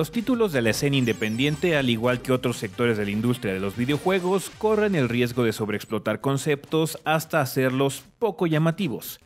Los títulos de la escena independiente, al igual que otros sectores de la industria de los videojuegos, corren el riesgo de sobreexplotar conceptos hasta hacerlos poco llamativos.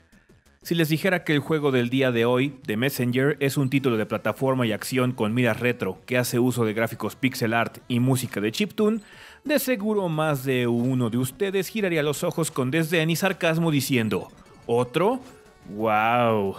Si les dijera que el juego del día de hoy, The Messenger, es un título de plataforma y acción con miras retro que hace uso de gráficos pixel art y música de chiptune, de seguro más de uno de ustedes giraría los ojos con desdén y sarcasmo diciendo, ¿otro? ¡Wow!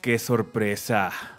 ¡Qué sorpresa!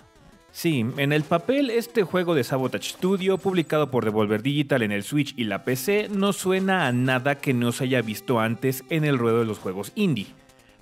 Sí, en el papel este juego de Sabotage Studio, publicado por Devolver Digital en el Switch y la PC, no suena a nada que no se haya visto antes en el ruedo de los juegos indie.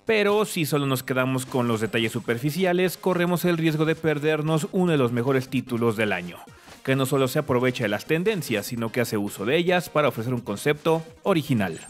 Pero si solo nos quedamos con los detalles superficiales, corremos el riesgo de perdernos uno de los mejores títulos del año, que no solo se aprovecha de las tendencias, sino que hace uso de ellas para ofrecer un concepto original.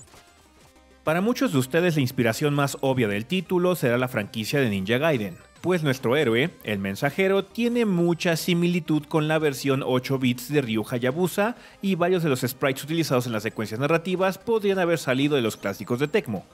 Para muchos de ustedes la inspiración más obvia del título será la franquicia de Ninja Gaiden, pues nuestro héroe, el mensajero, tiene mucha similitud con la versión 8 bits de Ryu Hayabusa y varios de los sprites utilizados en las secuencias narrativas podrían haber salido de los clásicos de Tecmo,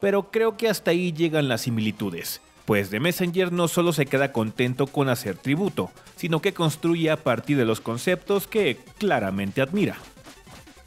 pero creo que hasta ahí llegan las similitudes, pues The Messenger no solo se queda contento con hacer tributo, sino que construye a partir de los conceptos que claramente admira.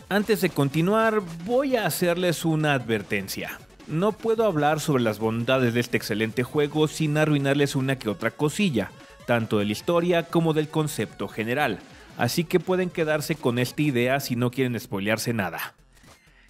Antes de continuar, voy a hacerles una advertencia. No puedo hablar sobre las bondades de este excelente juego sin arruinarles una que otra cosilla, tanto de la historia como del concepto general, así que pueden quedarse con esta idea si no quieren spoilearse nada.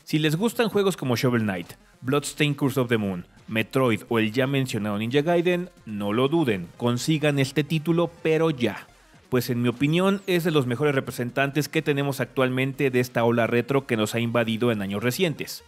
Si les gustan juegos como Shovel Knight, Bloodstained Curse of the Moon, Metroid o el ya mencionado Ninja Gaiden, no lo duden, consigan este título pero ya. Pues en mi opinión es de los mejores representantes que tenemos actualmente de esta ola retro que nos ha invadido en años recientes.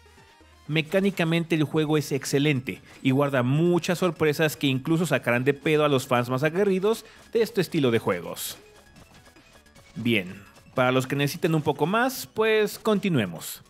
Mecánicamente el juego es excelente y guarda muchas sorpresas que incluso sacarán de pedo a los fans más aguerridos de este estilo de juegos. Bien, para los que necesiten un poco más, pues continuemos.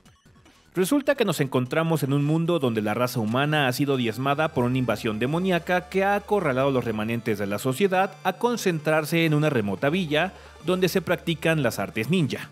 Resulta que nos encontramos en un mundo donde la raza humana ha sido diezmada por una invasión demoníaca que ha acorralado a los remanentes de la sociedad a concentrarse en una remota villa donde se practican las artes ninja.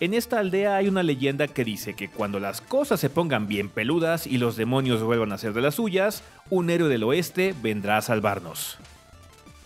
En esta aldea hay una leyenda que dice que cuando las cosas se pongan bien peludas y los demonios vuelvan a ser de las suyas, un héroe del oeste vendrá a salvarnos.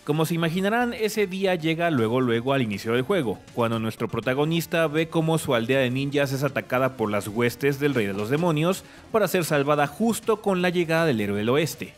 Como se imaginarán, ese día llega luego luego al inicio del juego, cuando nuestro protagonista ve cómo su aldea de ninjas es atacada por las huestes del rey de los demonios para ser salvada justo con la llegada del héroe del oeste.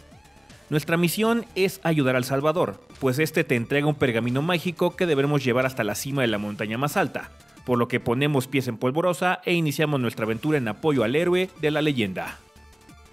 Nuestra misión es ayudar al Salvador, pues este te entrega un pergamino mágico que deberemos llevar hasta la cima de la montaña más alta, por lo que ponemos pies en polvorosa e iniciamos nuestra aventura en apoyo al héroe de la leyenda.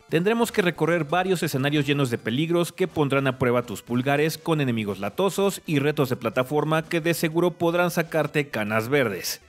Tendremos que recorrer varios escenarios llenos de peligros que pondrán a prueba tus pulgares con enemigos latosos y retos de plataforma que de seguro podrán sacarte canas verdes.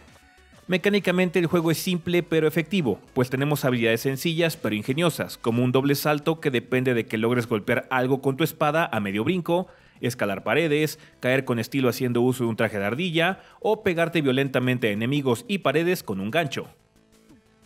Mecánicamente el juego es simple pero efectivo, pues tenemos habilidades sencillas pero ingeniosas, como un doble salto que depende de que logres golpear algo con tu espada a medio brinco, escalar paredes, caer con estilo haciendo uso de un traje de ardilla o pegarte violentamente a enemigos y paredes con un gancho.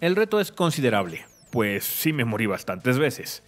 El reto es considerable, pues sí me morí bastantes veces.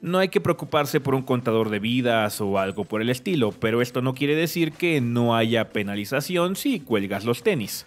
No hay que preocuparse por un contador de vidas o algo por el estilo, pero esto no quiere decir que no haya penalización si cuelgas los tenis.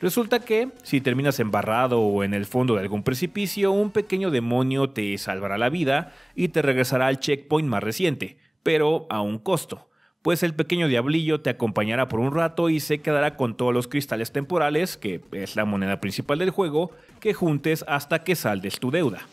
Resulta que, si terminas embarrado o en el fondo de algún precipicio, un pequeño demonio te salvará la vida y te regresará al checkpoint más reciente, pero a un costo, pues el pequeño diablillo te acompañará por un rato y se quedará con todos los cristales temporales, que es la moneda principal del juego, que juntes hasta que saldes tu deuda.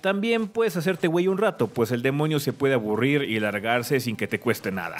También puedes hacerte güey un rato, pues el demonio se puede aburrir y largarse sin que te cueste nada.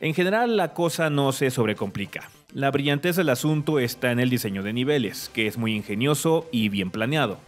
En general la cosa no se sobrecomplica. La brillantez del asunto está en el diseño de niveles, que es muy ingenioso y bien planeado.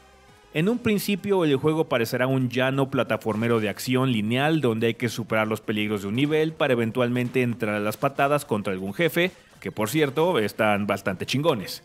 En un principio el juego parecerá un llano plataformero de acción lineal donde hay que superar los peligros de un nivel para eventualmente entrar a las patadas contra algún jefe, que por cierto están bastante chingones.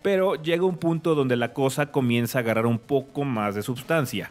Pero llega un punto donde la cosa comienza a agarrar un poco más de sustancia.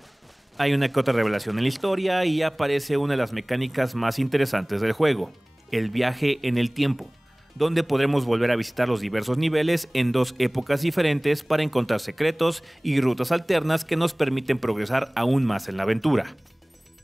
Hay una que otra revelación en la historia y aparece una de las mecánicas más interesantes del juego, el viaje en el tiempo donde podremos volver a visitar los diversos niveles en dos épocas diferentes para encontrar secretos y rutas alternas que nos permiten progresar aún más en la aventura.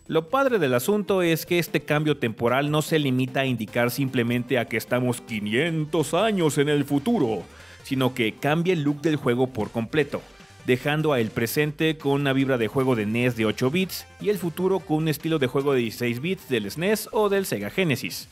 Lo padre del asunto es que este cambio temporal no se limita a indicar simplemente a que estamos 500 años en el futuro, sino que cambia el look del juego por completo, dejando a el presente con una vibra de juego de NES de 8 bits y el futuro con un estilo de juego de 16 bits del SNES o del Sega Genesis.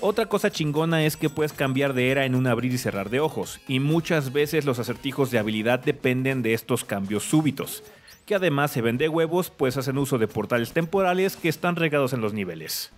Otra cosa chingona es que puedes cambiar de era en un abrir y cerrar de ojos, y muchas veces los acertijos de habilidad dependen de estos cambios súbitos, que además se ven de huevos pues hacen uso de portales temporales que están regados en los niveles.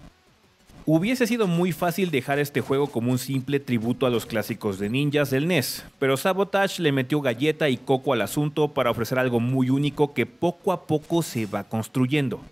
Hubiese sido muy fácil dejar este juego como un simple tributo a los clásicos de ninjas del NES, pero Sabotage le metió galleta y coco al asunto para ofrecer algo muy único que poco a poco se va construyendo.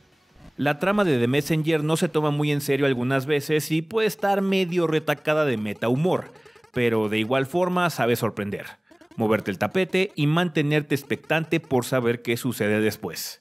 La trama de The Messenger no se toma muy en serio algunas veces y puede estar medio retacada de meta humor, pero de igual forma sabe sorprender, moverte el tapete y mantenerte expectante por saber qué sucede después.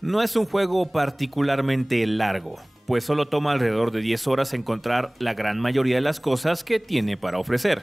No es un juego particularmente largo, pues solo toma alrededor de 10 horas encontrar la gran mayoría de las cosas que tiene para ofrecer.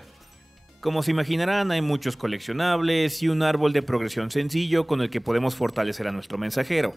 Como se imaginarán, hay muchos coleccionables y un árbol de progresión sencillo con el que podemos fortalecer a nuestro mensajero.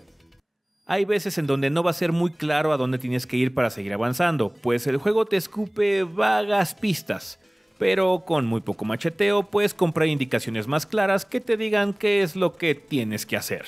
Hay veces en donde no va a ser muy claro a dónde tienes que ir para seguir avanzando, pues el juego te escupe vagas pistas, pero con muy poco macheteo puedes comprar indicaciones más claras que te digan qué es lo que tienes que hacer.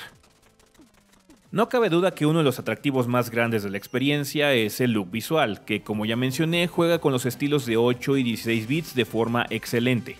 No cabe duda que uno de los atractivos más grandes de la experiencia es el look visual, que como ya mencioné juega con los estilos de 8 y 16 bits de forma excelente.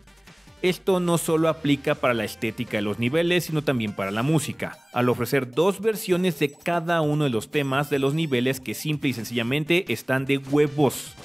Esto no solo aplica para la estética de los niveles, sino también para la música, al ofrecer dos versiones de cada uno de los temas de los niveles que simple y sencillamente están de huevos.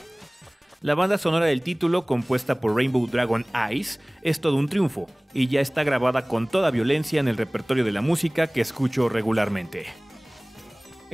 La banda sonora del título, compuesta por Rainbow Dragon Eyes, es todo un triunfo, y ya está grabada con toda violencia en el repertorio de la música que escucho regularmente.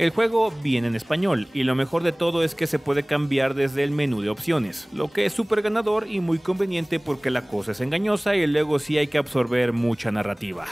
El juego viene en español y lo mejor de todo es que se puede cambiar desde el menú de opciones, lo que es súper ganador y muy conveniente porque la cosa es engañosa y luego sí hay que absorber mucha narrativa.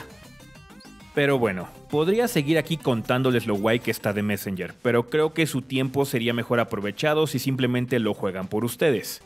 Pero bueno, podría seguir aquí contándoles lo guay que está de Messenger, pero creo que su tiempo sería mejor aprovechado si simplemente lo juegan por ustedes.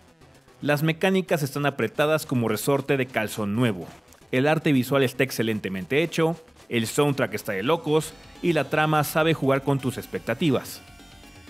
Las mecánicas están apretadas como resorte de calzón nuevo. El arte visual está excelentemente hecho, el soundtrack está de locos y la trama sabe jugar con tus expectativas.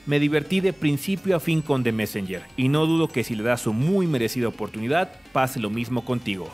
Me divertí de principio a fin con The Messenger y no dudo que si le das su muy merecida oportunidad pase lo mismo contigo.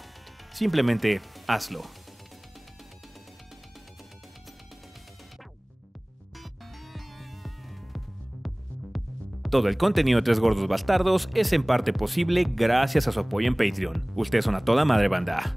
Simplemente hazlo. Todo el contenido de Tres Gordos Bastardos es en parte posible gracias a su apoyo en Patreon. Ustedes son a toda madre banda.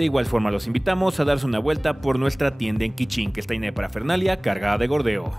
De igual forma los invitamos a darse una vuelta por nuestra tienda en Kichin que está en para Fernalia cargada de gordeo.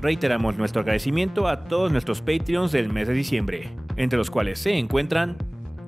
Reiteramos nuestro agradecimiento a todos nuestros Patreons del mes de diciembre, entre los cuales se encuentran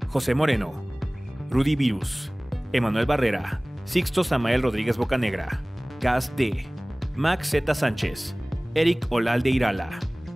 José Moreno, Rudy Virus, Emanuel Barrera, Sixto Samael Rodríguez Bocanegra, Gas D, Max Z Sánchez, Eric Olalde Irala,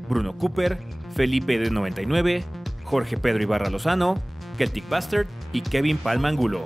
Bruno Cooper, Felipe de 99, Jorge Pedro Ibarra Lozano, Celtic Bastard y Kevin Palmangulo.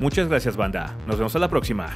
Muchas gracias banda, nos vemos a la próxima.